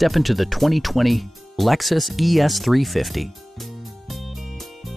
step into the 2020 Lexus ES350.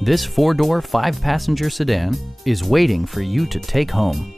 This four-door, five-passenger sedan is waiting for you to take home.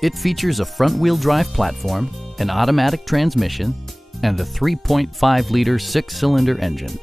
It features a front-wheel drive platform, an automatic transmission, and a 3.5-liter six-cylinder engine.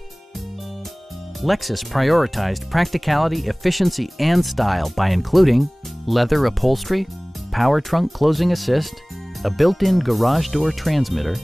Lexus prioritized practicality, efficiency, and style by including leather upholstery, power trunk closing assist, a built-in garage door transmitter,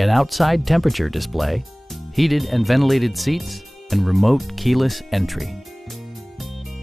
an outside temperature display, heated and ventilated seats, and remote keyless entry.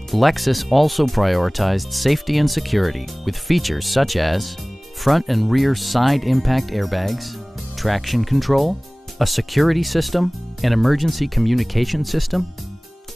Lexus also prioritized safety and security with features such as front and rear side impact airbags, traction control, a security system, an emergency communication system,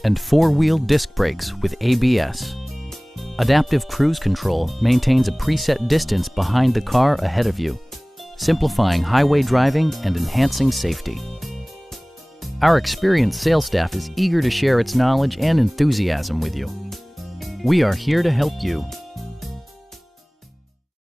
and four-wheel disc brakes with ABS. Adaptive Cruise Control maintains a preset distance behind the car ahead of you, simplifying highway driving and enhancing safety. Our experienced sales staff is eager to share its knowledge and enthusiasm with you. We are here to help you